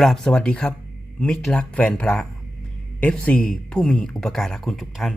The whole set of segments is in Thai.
กราบสวัสดีครับ มิตรรักแฟนพระ FC ผู้มีอุปการะคุณทุกท่าน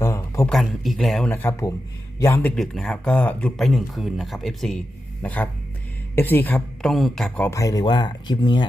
ก็พบกันอีกแล้วนะครับผมยามดึกๆนะครับ ก็หยุดไปหนึ่งคืนนะครับ FC นะครับ FC ครับต้องกราบขออภัยเลยว่าคลิปเนี้ย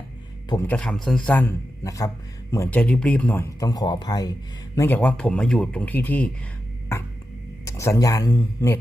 ผมจะทำสั้นๆนะครับ เหมือนจะรีบๆหน่อยต้องขออภัย เนื่องจากว่าผมมาอยู่ตรงที่ที่สัญญาณเน็ต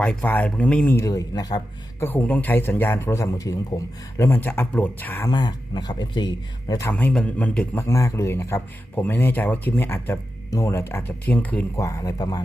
Wi-Fi พวกนี้ไม่มีเลยนะครับ ก็คงต้องใช้สัญญาณโทรศัพท์มือถือของผม แล้วมันจะอัปโหลดช้ามากนะครับ FC มันจะทำให้มันมันดึกมากๆเลยนะครับ ผมไม่แน่ใจว่าคลิปนี้อาจจะโน่นแหละอาจจะเที่ยงคืนกว่าอะไรประมาณ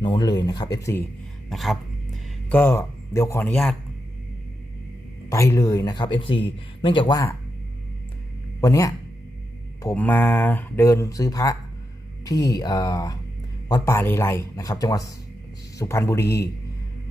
โน้นเลยนะครับ FC นะครับ ก็เดี๋ยวขออนุญาตไปเลยนะครับ FC เนื่องจากว่า วันเนี้ยผมมาเดินซื้อพระที่วัดป่าเลไลนะครับ จังหวัดสุพรรณบุรี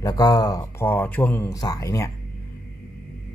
แล้วก็พอช่วงสายเนี่ย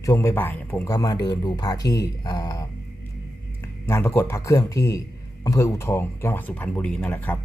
ช่วงบ่ายๆเนี่ยผมก็มาเดินดูพระที่งานประกวดพระเครื่องที่อำเภออูทองจังหวัดสุพรรณบุรีนั่นแหละครับ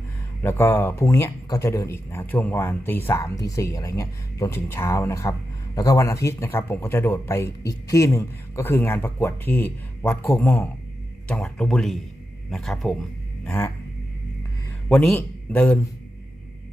แล้วก็พรุ่งนี้ก็จะเดินอีกนะช่วงประมาณตีสามตีสี่อะไรเงี้ยจนถึงเช้านะครับ แล้วก็วันอาทิตย์นะครับ ผมก็จะโดดไปอีกที่หนึ่งก็คืองานประกวดที่วัดโคกหม้อจังหวัดลบบุรีนะครับ ผมนะฮะวันนี้เดิน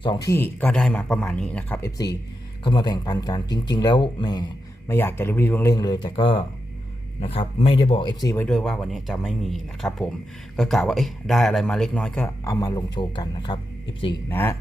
สองที่ก็ได้มาประมาณนี้นะครับ FC ก็มาแบ่งปันกันจริง ๆ แล้วแหม่ไม่อยากจะรีบๆเร่งเลย แต่ก็นะครับไม่ได้บอก FC ไว้ด้วยว่าวันนี้จะไม่มีนะครับผมก็กล่าวว่าเอ๊ะได้อะไรมาเล็กน้อยก็เอามาลงโชว์กันนะครับ FC นะ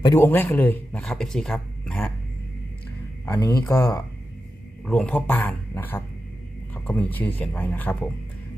ไปดูองค์แรกกันเลยนะครับ FC ครับนะฮะอันนี้ก็หลวงพ่อปานนะครับเขาก็มีชื่อเขียนไว้นะครับ ผม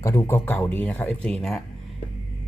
ก็ดูเก่าๆดีนะครับ FC นะฮะ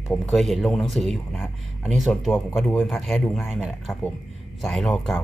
ผมเคยเห็นลงหนังสืออยู่นะฮะอันนี้ส่วนตัวผมก็ดูเป็นพระแท้ดูง่ายนั่แหละครับ ผม สายรอเก่า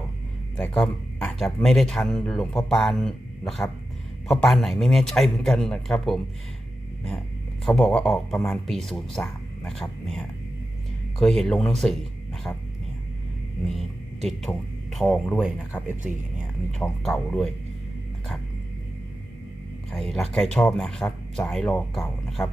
แต่ก็อาจจะไม่ได้ทันหลวงพ่อปานนะครับพ่อปานไหนไม่แน่ใจเหมือนกันนะครับผมนะฮะเขาบอกว่าออกประมาณปี 03 นะครับเนี่ยฮะเคยเห็นลงหนังสือนะครับเนี่ยมีติดทองทองด้วยนะครับ FC เนี่ยมีทองเก่าด้วยนะครับใครรักใครชอบนะครับ สายรอเก่านะครับ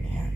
เนี่ยฮะ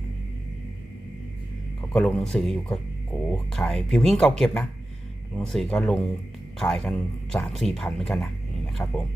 เขาก็ลงหนังสืออยู่ก็โหขายผิวหิ้งเก่าเก็บนะ หนังสือก็ลงขายกันสามสี่พันเหมือนกันนะนี่นะครับผม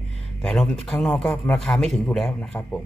แต่เราข้างนอกก็ราคาไม่ถึงอยู่แล้วนะครับผม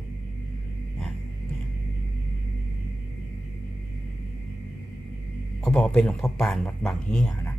เขาบอกเป็นหลวงพ่อปานวัดบางเฮียนะ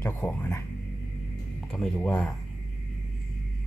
เจ้าของนะก็ไม่รู้ว่า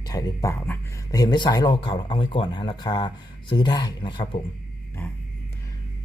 ใช่หรือเปล่านะแต่เห็นไม่สายรอเก่าเอาไว้ก่อนนะราคาซื้อได้นะครับผมนะ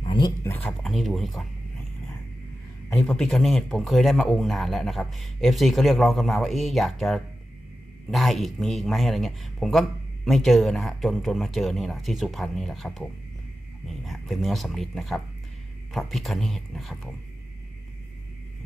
อันนี้นะครับ อันนี้ดูนี่ก่อน อันนี้พระพิคเนตผมเคยได้มาองค์นานแล้วนะครับ FC ก็เรียกร้องกันมาว่าเอ๊ะอยากจะได้อีกมีอีกไหมอะไรเงี้ย ผมก็ไม่เจอนะฮะจนจนมาเจอนี่แหละที่สุพรรณนี่แหละครับ ผมนี่นะฮะเป็นเนื้อสำริดนะครับ พระพิคเนตนะครับผม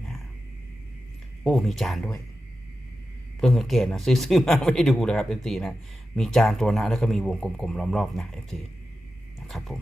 นะโอ้มีจานด้วย เพิ่งสังเกตนะซื้อซื้อมาไม่ได้ดูนะครับ FC นะมีจานตัวนะแล้วก็มีวงกลมๆล้อมรอบนะ FC นะครับผม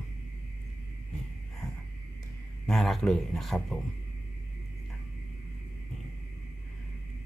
น่ารักเลยนะครับผม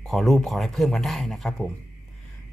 ขอรูปขออะไรเพิ่มกันได้นะครับผม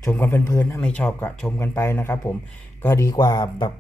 ชมกันเพลินๆถ้าไม่ชอบก็ชมกันไปนะครับ ผมก็ดีกว่าแบบ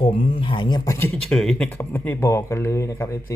ผมหายเงียบไปเฉยๆนะครับ ไม่ได้บอกกันเลยนะครับ FC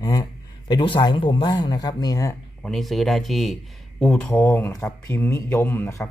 นะฮะไปดูสายของผมบ้างนะครับนี่ฮะวันนี้ซื้อได้ที่อูทองนะครับ พิมพ์นิยมนะครับ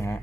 นะฮะ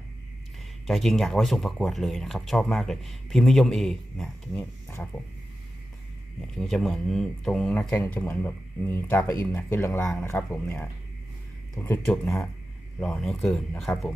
ใจจริงอยากไว้ส่งประกวดเลยนะครับ ชอบมากเลย พิมพ์นิยมเอเนี่ยตรงนี้นะครับผมเนี่ยตรงนี้จะเหมือนตรงหน้าแข้งจะเหมือนแบบมีตาประอินนะขึ้นลางๆนะครับ ผมเนี่ย ตรงจุดๆนะฮะหล่อเนี่ยเกินนะครับผม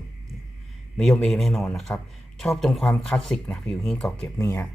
นิยมเอแน่นอนนะครับ ชอบตรงความคลาสสิกนะผิวหิ้งเก่าเก็บนี่ฮะ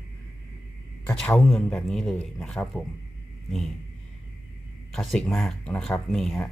กระเช้าเงินแบบนี้เลยนะครับ ผมนี่คลาสสิกมากนะครับนี่ฮะ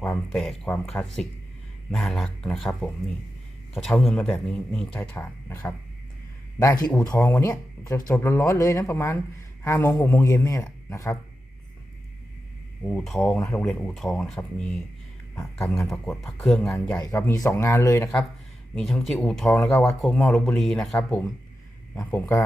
ความแปลกความคลาสสิกน่ารักนะครับ ผมนี่กระเช้าเงินมาแบบนี้นี่ใต้ฐานนะครับ ได้ที่อู่ทองวันเนี้ยสดร้อนๆเลยนะประมาณห้าโมงหกโมงเย็นนี่แหละนะครับ อู่ทองนะโรงเรียนอู่ทองนะครับ มี กรรมงานประกวดพระเครื่องงานใหญ่ก็มีสองงานเลยนะครับ มีทั้งที่อู่ทองแล้วก็วัดโคกหม้อลบบุรีนะครับ ผมนะผมก็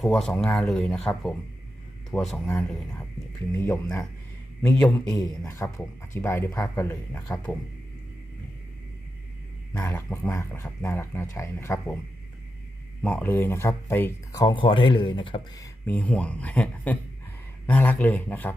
ทัวร์สองงานเลยนะครับ ผมทัวร์สองงานเลยนะครับนี่พิมพ์นิยมนะนิยม A นะครับผมอธิบายด้วยภาพกันเลยนะครับ ผมน่ารักมาก ๆนะครับ น่ารักน่าใช้นะครับ ผมเหมาะเลยนะครับ ไปคล้องคอได้เลยนะครับ มีห่วงน่ารักเลยนะครับ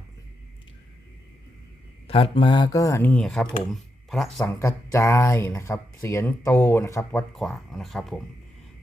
ถัดมาก็นี่ครับผมพระสังกัจจายนะครับ เสียนโตนะครับ วัดขวางนะครับผม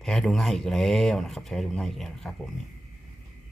แท้ดูง่ายอีกแล้วนะครับ แท้ดูง่ายอีกแล้วนะครับ ผมนี่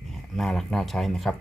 นี่น่ารักน่าใช้นะครับ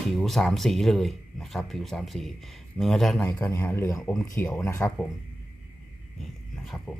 ผิวสามสีเลยนะครับ ผิวสามสีเนื้อด้านในก็นี่ฮะเหลืองอมเขียวนะครับ ผมนี่นะครับ ผม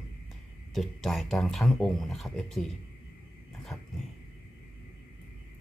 จุดจ่ายตังทั้งองค์นะครับ FC นะครับนี่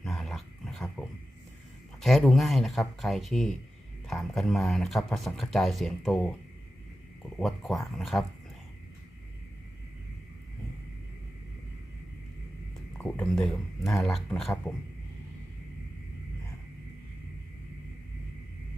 น่ารักนะครับ ผมแท้ดูง่ายนะครับ ใครที่ ถามกันมานะครับภาษากระจายเสียงโตวัดขวางนะครับกุเดิมๆน่ารักนะครับผม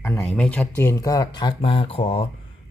อันไหนไม่ชัดเจนก็ทักมาขอ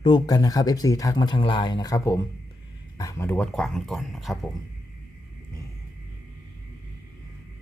รูปกันนะครับ FC ทักมาทางไลน์นะครับผมมาดูวัดขวางกันก่อนนะครับผม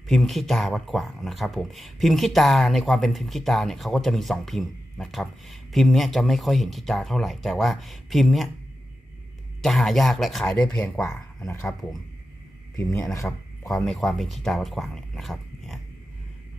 พิมพ์ขี้ตาวัดขวางนะครับผม พิมพ์ขี้ตาในความเป็นพิมพ์ขี้ตาเนี่ยเขาก็จะมีสองพิมพ์ นะครับ พิมพ์เนี้ยจะไม่ค่อยเห็นขี้ตาเท่าไหร่ แต่ว่าพิมพ์เนี้ยจะหายากและขายได้แพงกว่านะครับ ผมพิมพ์เนี้ยนะครับ ความในความเป็นขี้ตาวัดขวางเนี่ยนะครับเนี่ย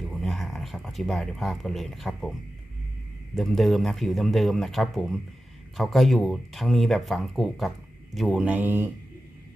ดูเนื้อหานะครับ อธิบายด้วยภาพกันเลยนะครับ ผมเดิมๆนะผิวเดิมๆนะครับ ผมเขาก็อยู่ทั้งมีแบบฝังกุกับอยู่ใน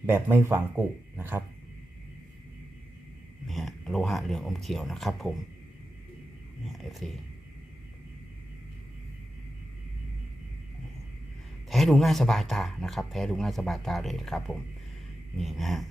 แบบไม่ฝังกุนะครับนี่ฮะโลหะเหลืองอมเขียวนะครับผมเนี่ยเอ ดูง่ายสบายตานะครับแท้ดูง่ายสบายตาเลยนะครับผมนี่นะฮะ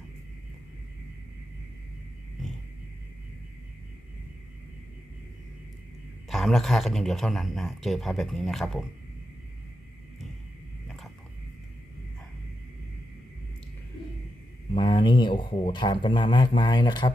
ถามราคากันอย่างเดียวเท่านั้นนะเจอพาแบบนี้นะครับผมนะครับมานี่โอ้โหถามกันมามากมายนะครับ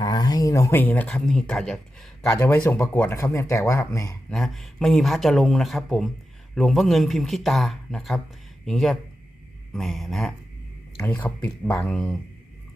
หาให้หน่อยนะครับ นี่กะจะกะจะไว้ส่งประกวดนะครับเนี่ยแต่ว่าแหมนะไม่มีพัดจะลงนะครับ ผม หลวงเพราะเงินพิมพ์ขี้ตานะครับ อย่างนี้ก็แหมนะฮะอันนี้เขาปิดบัง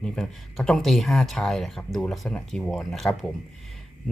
นี่เป็นก็ต้องตีห้าชายแหละครับ ดูลักษณะจีวรนนะครับ ผม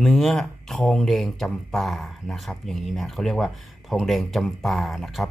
เนื้อทองแดงจำปานะครับ อย่างนี้นะเขาเรียกว่าทองแดงจำปานะครับ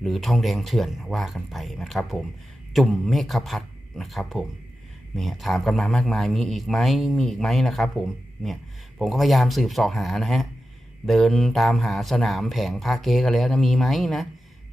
หรือทองแดงเถื่อนว่ากันไปนะครับ ผมจุ่มเมฆพัดนะครับ ผมเนี่ยถามกันมามากมายมีอีกไหมมีอีกไหมนะครับ ผมเนี่ย ผมก็พยายามสืบสอบหานะฮะ เดินตามหาสนามแผงพระเก๊กันแล้วนะมีไหมนะ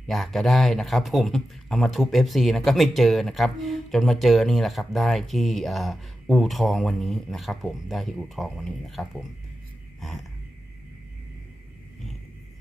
อยากจะได้นะครับ ผมเอามาทุบ FC นะก็ไม่เจอนะครับ จนมาเจอนี่แหละครับได้ที่เอ่ออู่ทองวันนี้นะครับ ผมได้ที่อู่ทองวันนี้นะครับ ผมนะฮะนี่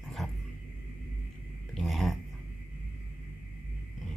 นะครับเป็นยังไงฮะนี่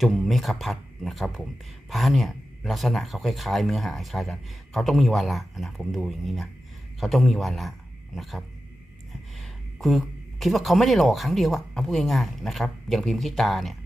จุ่มเมฆพัดนะครับ ผมพระเนี่ยลักษณะเขาคล้ายๆเนื้อหาคล้ายกัน เขาต้องมีวาระนะผมดูอย่างนี้นะเขาต้องมีวาระ นะครับ คือคิดว่าเขาไม่ได้หลอกครั้งเดียวอะเอาพูดง่ายๆนะครับ อย่างพิมพ์ขี้ตาเนี่ย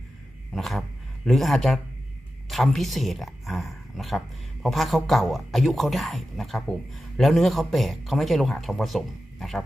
นะครับ หรืออาจจะทำพิเศษอะอ่านะครับเพราะผ้าเขาเก่าอะอายุเขาได้นะครับผมแล้วเนื้อเขาแปลกเขาไม่ใช่โลหะทองผสมนะครับ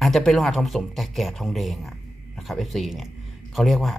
อาจจะเป็นโลหะทองผสม แต่แก่ทองแดงอะนะครับ FC เนี่ยเขาเรียกว่า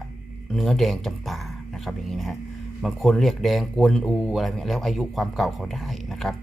เนื้อแดงจำปานะครับอย่างนี้นะฮะบางคนเรียกแดงกวนอูอะไรเงี้ยแล้วอายุความเก่าเขาได้นะครับ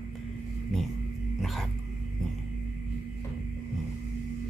นี่นะครับ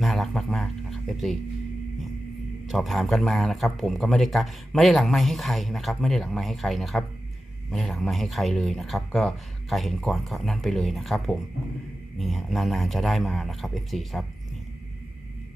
น่ารักมากๆนะครับ FC เนี่ยสอบถามกันมานะครับ ผมก็ไม่ได้กะไม่ได้หลังไม้ให้ใครนะครับ ไม่ได้หลังไม้ให้ใครนะครับ ไม่ได้หลังไม้ให้ใครเลยนะครับ ก็ใครเห็นก่อนก็นั่นไปเลยนะครับ ผมนี่ฮะนานๆจะได้มานะครับ F4 ครับ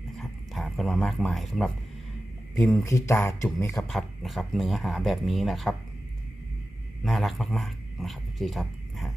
นะครับ ถามกันมามากมายสำหรับพิมพ์ขี้ตาจุ่มเมฆพัดนะครับ เนื้อหาแบบนี้นะครับ น่ารักมาก ๆ นะครับ F4 ครับนะฮะ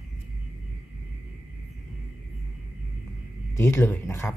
จี๊ดเลยนะครับ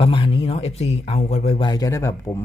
ประมาณนี้เนาะ FC เอาไวๆจะได้แบบผม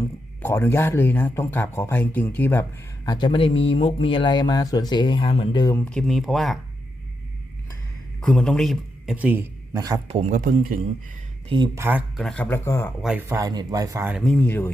ขออนุญาตเลยนะ ต้องกราบขออภัยจริงๆที่แบบ อาจจะไม่ได้มีมุกมีอะไรมาสวนเสียฮาเหมือนเดิมคลิปนี้เพราะว่า คือมันต้องรีบ FC นะครับ ผมก็เพิ่งถึงที่พักนะครับ แล้วก็ Wi-Fi เน็ต Wi-Fi เนี่ยไม่มีเลย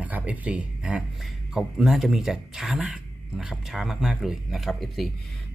นะครับ FC นะฮะเขาน่าจะมีแต่ช้ามาก นะครับช้ามากๆเลยนะครับ FC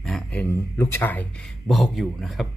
นะฮะเห็นลูกชายบอกอยู่นะครับ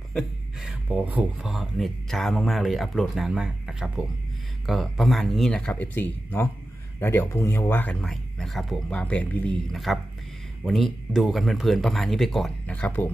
บอกโอ้โหพ่อเน็ตช้ามากๆเลยอัปโหลดนานมากนะครับผมก็ประมาณนี้นะครับ FC เนาะแล้วเดี๋ยวพรุ่งนี้ว่ากันใหม่นะครับผมวางแผนดีๆนะครับ วันนี้ดูกันเพลินๆประมาณนี้ไปก่อนนะครับผม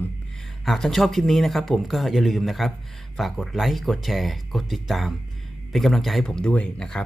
หากท่านชอบคลิปนี้นะครับ ผมก็อย่าลืมนะครับ ฝากกดไลค์กดแชร์ กดติดตาม เป็นกำลังใจให้ผมด้วยนะครับ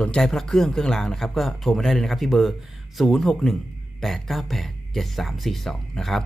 สนใจพระเครื่องเครื่องรางนะครับ ก็โทรมาได้เลยนะครับที่เบอร์ 061 898 7342 นะครับ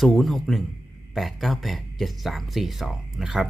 061 898 7342 นะครับ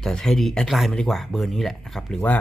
แต่ให้ดีแอดไลน์มาดีกว่าเบอร์นี้แหละนะครับ หรือว่า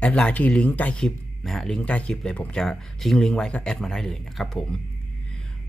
แอดไลน์ที่ลิงก์ใต้คลิปนะฮะลิงก์ใต้คลิปเลยผมจะทิ้งลิงก์ไว้ก็แอดมาได้เลยนะครับผม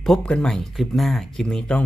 พบกันใหม่คลิปหน้า คลิปนี้ต้อง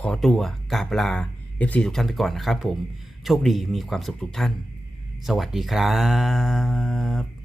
ขอตัวกราบลา FC ทุกท่านไปก่อนนะครับผม โชคดีมีความสุขทุกท่าน สวัสดีครับ